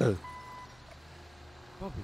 Oh. Bobby.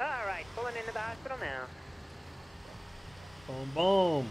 All right, pulling into the hospital now. Boom, boom.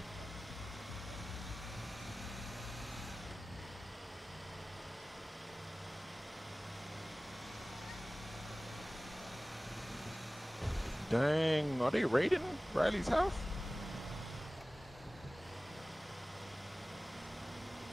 Dang, are they raiding Riley's house?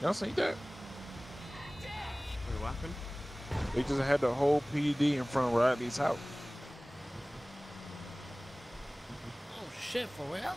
Y'all see that? Wait, what happened? They just had the whole PD in front of Riley's house. Oh shit, for real?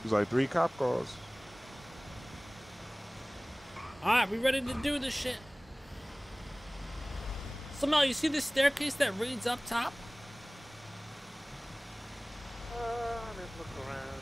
It was like three cop cars. Alright, we ready to do this shit. Somehow, you see this staircase that reads up top? Uh, let's look around.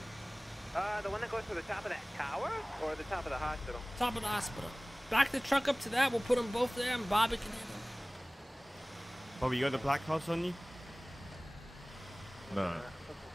Uh, the one that goes to the top of that tower or the top of the hospital? Top of the hospital. Back the truck up to that, we'll put them both there and Bobby can hit them. Bobby, you got the black cards on you? Nah, Looking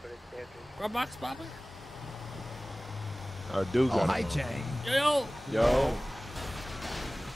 for the staircase. Roblox, Bobby? Uh, I do Oh, got hi. Chang. Yo, yo. Yo,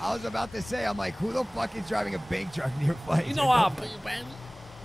I was about to say, I'm like, who the fuck is driving a bank truck near Flight? You know I'll be, baby.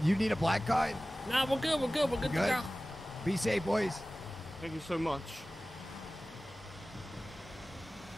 You need a black card? Nah, we're good, we're good, we're good, Good? to go. Be safe, boys. Thank you so much.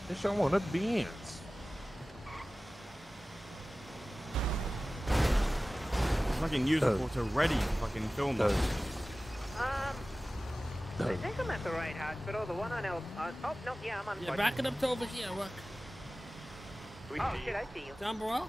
They show on the beans. It's fucking usable to ready fucking film Uh, us. Um, I think I'm at the right hospital. The one on El. Uh, oh no, yeah, I'm on. Yeah, Flight. back it up to over here, look. Oh shit, I see you. Down below?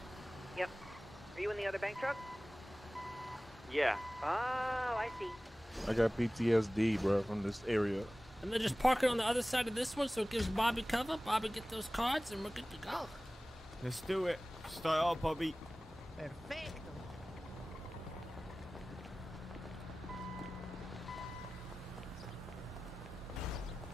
Yep. Are you in the other bank truck? Yeah. Oh, I see. I got PTSD, bro, from this area. And then just park it on the other side of this one so it gives Bobby cover. Bobby get those cards and we're good to go. Let's do it. Start up, Bobby. Perfect.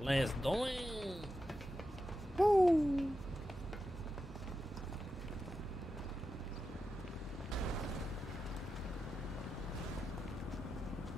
Let's do it.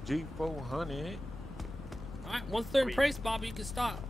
G400. Alright, once they're in place, Bobby, you can stop.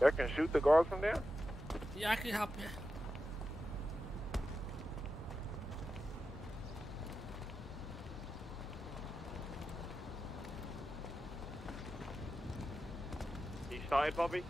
That can shoot the guards from there? Yeah, I can help you. You started, Bobby?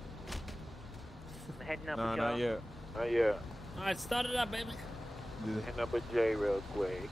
I'm heading up Nah, a not yet. Not yet. Alright, start it up, baby. Just hitting up a J real quick.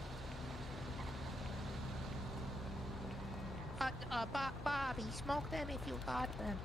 Uh, uh, Bo- Bobby, smoke them if you got them.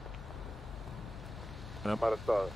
And I'm about to start.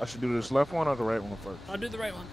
I should do this left one or the right one first? I'll do the right one.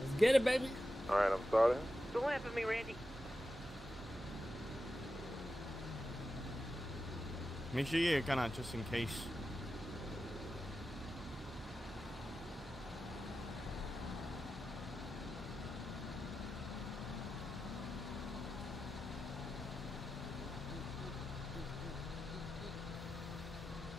Let's get it, baby. Alright, I'm starting. Don't laugh at me, Randy. Make sure you gun out just in case.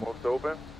Most open.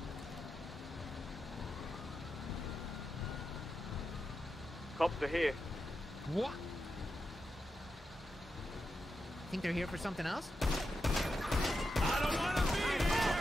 Cops are here. What? Think they're here for something else? I don't want to be here.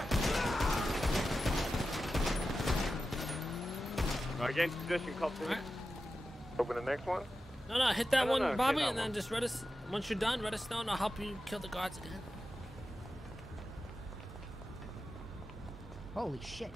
Alright. Open the next one. No, no, hit that No, no, one, no, hit Bobby, that and then just let us. Once you're done, let us know, and I'll help you kill the guards again. Holy shit.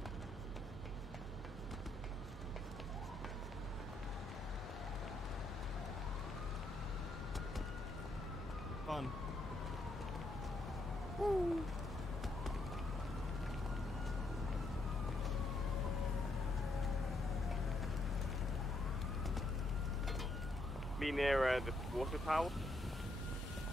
Me near uh, the water tower.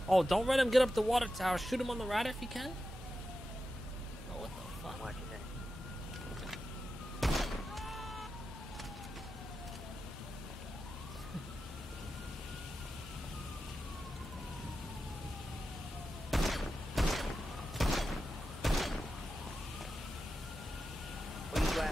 Oh, don't let him get up the water tower. Shoot him on the right if you can. Oh, what the fuck? I'm watching that.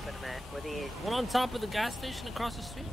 them at? Where they is? One on top of the gas station across the street.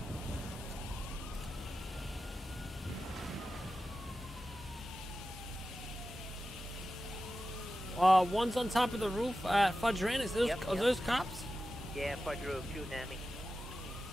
Uh, one's on top of the roof at Fudge Lane. Is those, Yep, are yep. those cops? Yeah, Fudge Roof shooting at me.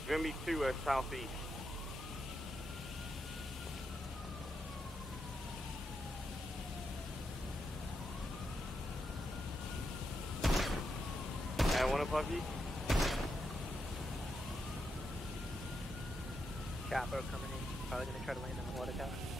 Gonna be two uh, southeast. And one above you. Coming in. Probably gonna try to land on the water tower.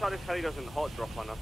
Watch out this heli doesn't hot drop on us.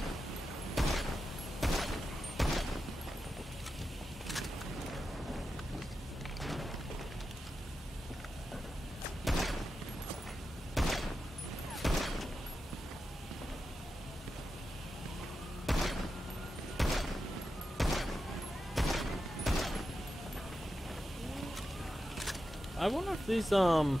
I wonder if these um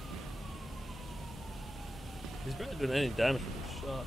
these barely doing any damage from the shot.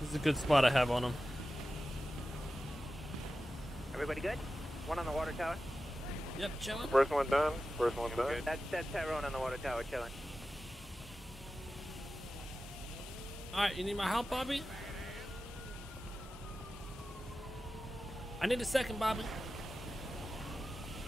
This is a good spot I have on him. Everybody good? One on the water tower. Yep, chilling. First one done. First one done. That's that's Tyrone on the water tower chilling. All right, you need my help, Bobby? I need a second, Bobby.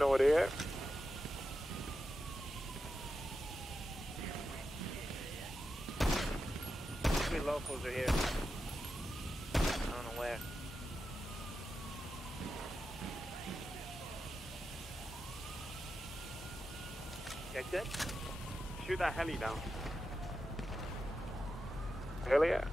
Know where they at? Three locals are here. I don't know where. You guys good? Shoot that heli down. Hell yeah.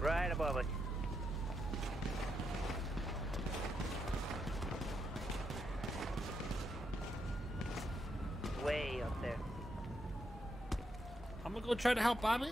Right above us. Way up there. I'm gonna go try to help Bobby.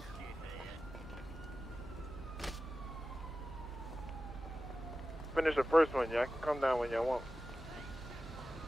Finish the first one. Y'all can come down when y'all want.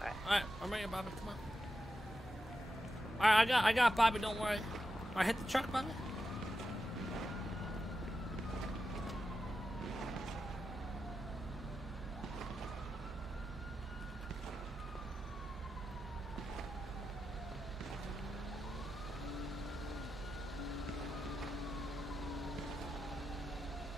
All right, I'm right here, Bobby. Come on. All right, I got, I got Bobby. Don't worry. All right, hit the truck, Bobby.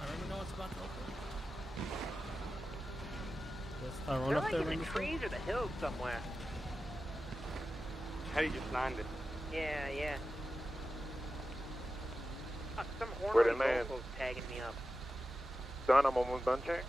I don't even know what's about to open. Let's uh, run They're up like in the the trees or the hills somewhere. Heli just landed. Yeah, yeah. Fuck, some Where ornery they land? tagging me up. Done. I'm almost done, check.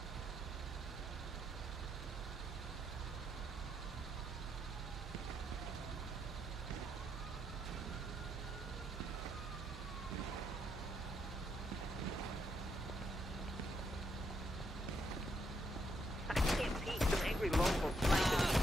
I can't see some angry locals sniping me.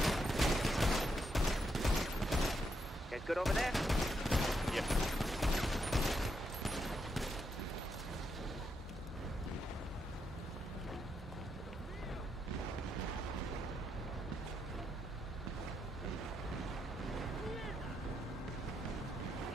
Guys good over there? Yeah.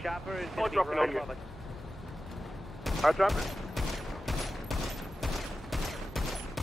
Chopper is Oh, dropping on you. above us. I drop it.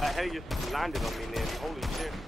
That heli just landed on me nearly. Holy shit.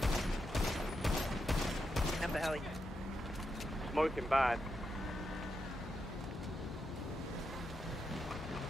Have. Smoking bad.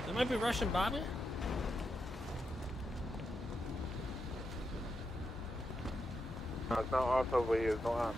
They might be rushing Bobby. No, it's not us over here. It's no us.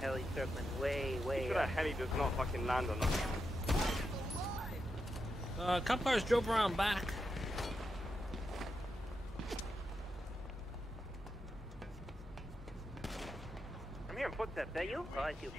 heli circling way, Make way sure up. that heli does not fucking land on us. Uh, cop cars drove around back. I'm That you? Oh, that's you.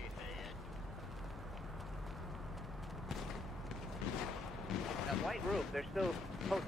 That white roof, they're still posted.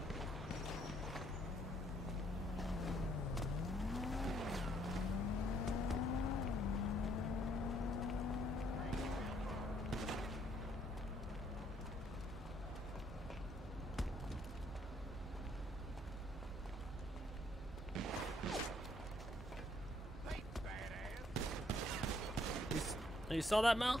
You, s- you saw that, Mel?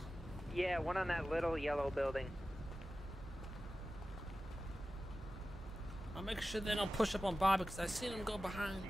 Yeah, one on that little yellow building. I'll make sure they don't push up on Bobby because I seen him go behind.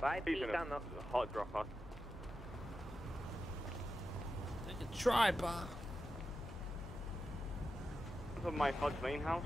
Five He's feet in down a the. hot drop us. They can try, Bob. Of my Fudge Lane house.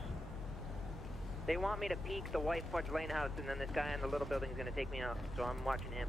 They want me to peek the white Fudge Lane house, and then this guy in the little building is gonna take me out. So I'm watching him.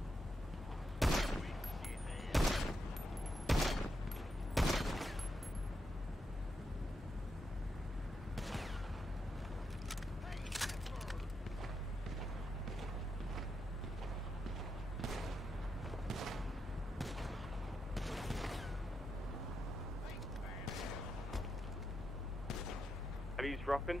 Heli's dropping.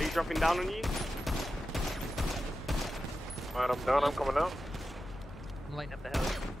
you dropping down on you. Alright, I'm down, I'm coming out. I'm lighting up the heli.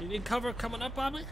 You need cover coming up, Bobby?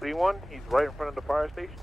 See one? He's right in front of the fire station.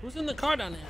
Who's in the car down there?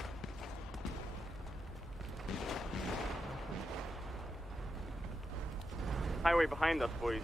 Highway behind us, boys.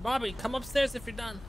Bobby, come upstairs if you're done.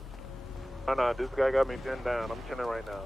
No, no, this guy got me pinned down. I'm chilling right now.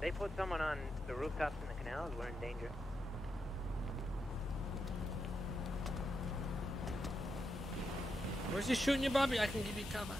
They put someone on the rooftops in the canals. We're in danger. Where's he shooting you, Bobby? I can give you cover.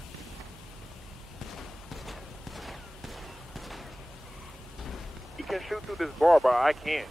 He can shoot through this bar, but I can't.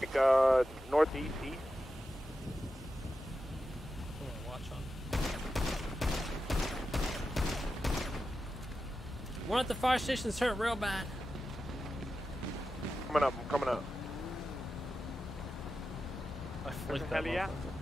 Like, uh, northeast, east. Oh, watch on. One at the fire station's hurt real bad. Coming up, I'm coming up. I Where's flicked the that heli at? motherfucker.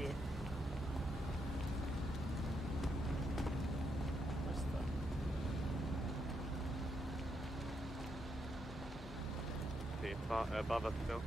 See it? Where's the- See, far, above us still.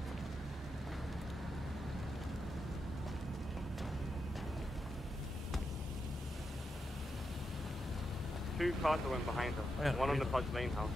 Two cars that went behind us. Yeah, One on the? Fudge Lane house.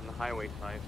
On the highway side.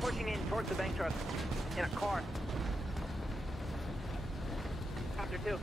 Pushing in towards the bank truck in a car. Helicopter two.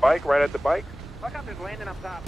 Bike, right at the bike. Helicopter's landing up top.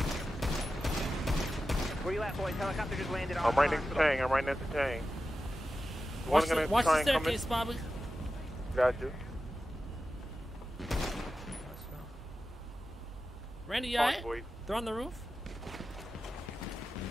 Where you at, boys? Helicopter just landed on I'm right the next to. Tang. I'm right next to Tang. Watch One the, gonna watch try the and come in. staircase, Bobby. Got you. Randy, you alright? They're on the roof?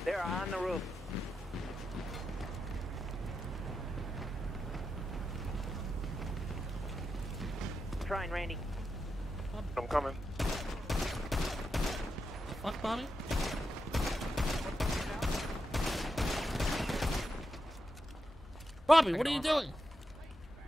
They're on the roof. Trying, Randy. I'm coming. fuck, Bobby? Bobby, what are you doing?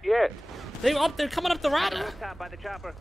Yeah. They up. They're coming up the ladder. Up top by the chopper.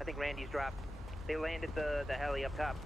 I think Randy's dropped. They landed the, the heli up top.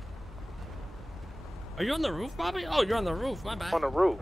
Are you on the roof, Bobby? Oh, you're on the roof. My bad. On the roof.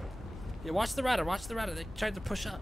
Yeah, watch the radar. Watch the radar. They tried to push up.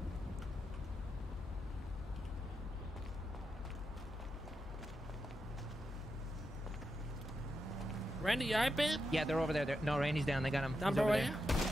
Randy, you alright, babe? Yeah, they're over there. They're, no, Randy's down. They got him. Down He's bro over right there. here.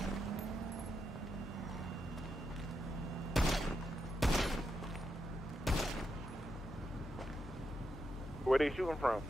Where they shooting from?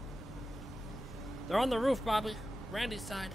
They're on the roof, Bobby. Randy's side.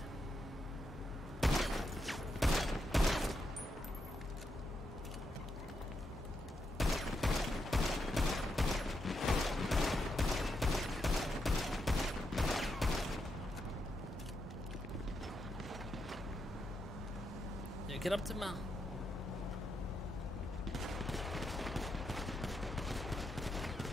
Yeah, get up to Mel.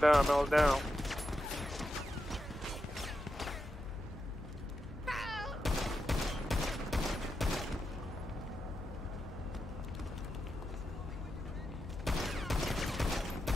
Down, Mel, down.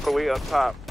So we up top.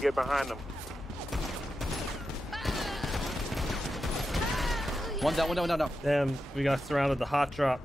Get behind them. One down, one down, one down, down. Damn, we got surrounded the hot drop.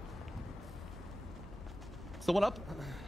Still one up.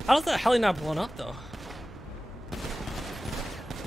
How's that heli not blown up though?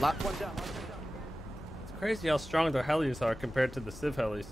Last one down. It's crazy how strong their helis are compared to the Civ helis.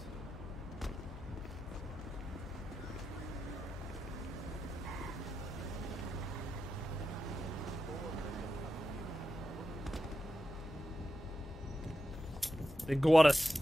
They got us.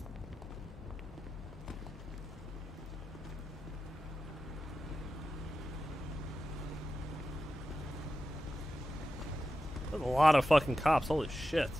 There's a lot of fucking cops. Holy shit.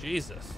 Jesus.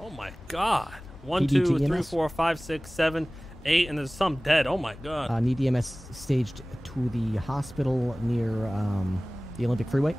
Oh my god. One, two, three, four, five, six, seven, eight, and there's some dead. Oh my god. Uh, need EMS staged to the hospital near um, the Olympic Freeway.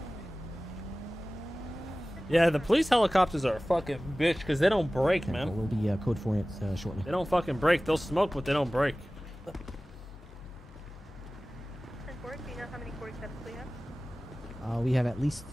Yeah, the police helicopters are a fucking bitch because they don't break, Okay, man. We'll be uh, code for it uh, shortly. They don't fucking break. They'll smoke, but they don't break. And do you know how many 47s we have? Uh, we have at least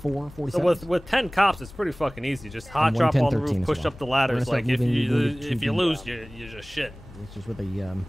four So with with ten cops, it's pretty fucking easy. Just hot drop 10, on the roof, push well. up the ladders. Like if you if you lose, you you just shit. Which is where the um,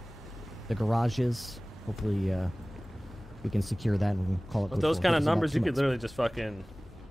the garage is. Hopefully, uh, we can secure that and call it. With those kind of numbers, you could literally just fucking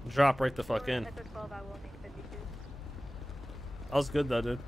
drop right the fuck in. Echo 12, I will need 52. That was good though, dude.